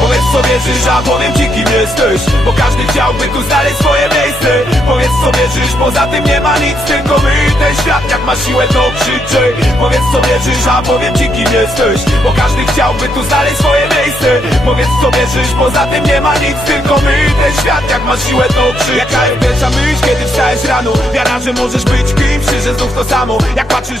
Powiedz sobie żyż, a powiem ci kim jesteś. Bo każdy chciałby tu znaleźć swoje miejsce. Powiedz sobie żyż, poza tym nie ma nic Tylko my i ten świat. Jak ma siłę to krzyczej. Powiedz sobie żyż, a powiem ci kim jesteś. Bo każdy chciałby tu znaleźć swoje miejsce. Powiedz sobie żyż, poza tym nie ma nic Tylko my ten świat. Jak ma siłę to krzyczej. Jaka jest pierwsza myśl, kiedy wstajesz rano? Wiara, że możesz być kimś, że znów to samo. Jak patrzysz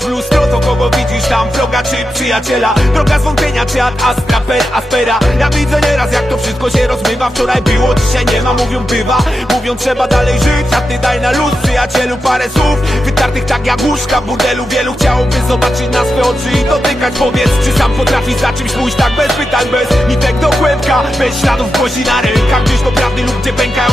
w lustro, to kogo widzisz? Tam Wroga czy przyjaciela. Droga zwątpienia czy ad astra per aspera. Ja widzę nieraz jak to wszystko się rozmywa. Wczoraj było, dzisiaj nie ma, mówią bywa. Mówią trzeba dalej żyć, a ty daj na luz Przyjacielu parę słów, wytartych tak jak łóżka burdelu Wielu. Chciałoby zobaczyć na swe oczy i dotykać Powiedz, czy sam potrafisz za czymś pójść. Tak bez pytań Bez nitek do kłębka, bez śladów gwoździ na rękach. Gdzieś do prawdy lub gdzie pękają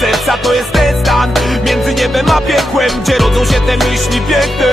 serca To jest ten stan, między niebem a piekłem Gdzie rodzą się te myśli piękne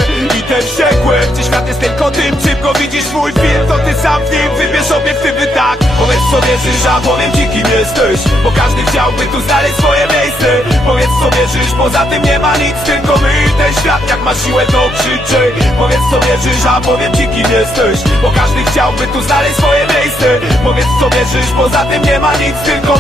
i te wściekłe Gdzie świat jest tylko tym, czym go widzisz swój film? To ty sam w nim wybierz obiektywy tak. Powiedz co wierzysz, a powiem ci kim jesteś. Bo każdy chciałby tu znaleźć swoje miejsce. Powiedz co wierzysz, poza tym nie ma nic Tylko my i ten świat, jak ma siłę to krzyczej. Powiedz co wierzysz, a powiem ci kim jesteś. Bo każdy chciałby tu znaleźć swoje miejsce. Powiedz co wierzysz, poza tym nie ma nic Tylko ten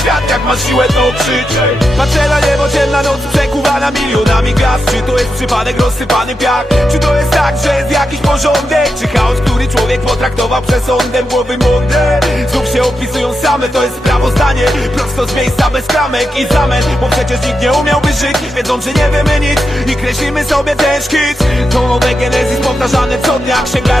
świat, jak ma siłę to krzyczej. Patrzę na niebo, ciemna noc przekuwana milionami gwiazd. Czy to jest przypadek rozsypany piach? Czy to jest tak, że jest jakiś porządek? Czy chaos, który człowiek potraktował przesądem głowy mądre? Znów się opisują same, to jest sprawozdanie Prosto z miejsca bez klamek i zamęt. Bo przecież nikt nie umiałby żyć, wiedząc, że nie wiemy nic. I kreślimy sobie ten szkic. To nowe genezis powtarzane co dnia. Księga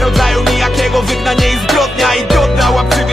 rodzaju nijakiego, wygnanie i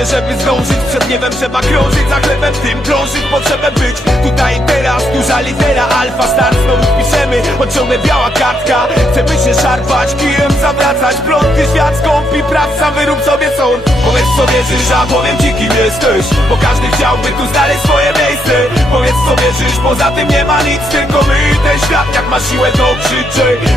żeby zdążyć Przed gniewem trzeba krążyć, za chlebem tym krążyć Potrzebę być tutaj teraz, duża litera Alfa, start, znowu piszemy. Choć ciągle biała kartka Chcemy się szarpać, kijem zawracać Prąd, gdy świat skąpi praw, sam wyrób sobie sąd. Powiedz co wierzysz, a powiem ci kim jesteś Bo każdy chciałby tu znaleźć swoje miejsce. Powiedz co wierzysz, poza tym nie ma nic Tylko my i ten świat, jak ma siłę to krzyczej.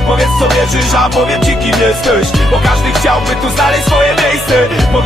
Powiedz co wierzysz, a powiem ci kim jesteś Bo każdy chciałby tu znaleźć swoje miejsce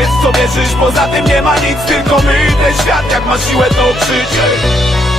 Powiedz co wierzysz, poza tym nie ma nic Tylko my ten świat, jak ma siłę to krzyczej